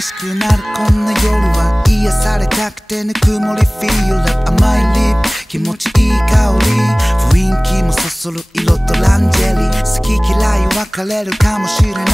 しくなるこんな夜は癒されたくてぬくもり Feel up 甘いリップ気持ちいい香り。雰囲気もそそる色とランジェリー。好き嫌い分かれるかもしれない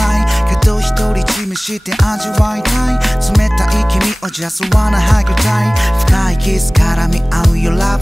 けど一人占めして味わいたい。冷たい君を just wanna hug you tight 深いキス絡み合う Your love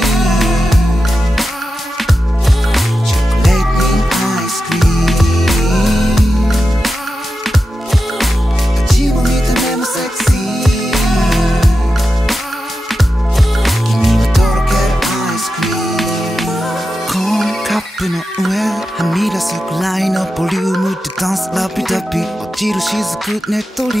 ップの上はみ出すくらいのボリュームでダンスラピダピ落ちる雫ねっとり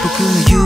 僕の指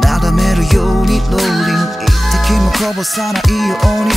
なだめるようにローリング一滴もこぼさないように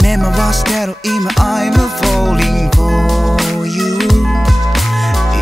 ダメ回してる今 I'm falling for you.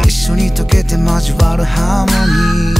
一緒に溶けて交わるハーモニー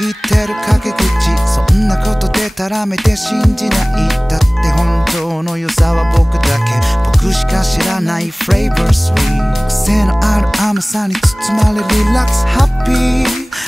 言ってる陰口そんなことでたらめて信じない。だって本当の良さは僕だけ。僕しか知らないフレーバースウィー癖のある甘さに包まれリラックスハッピー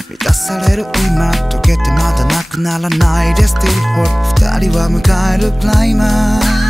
満たされる今。溶けてまだなくならないで。Still hot 二人は迎えるクライマー。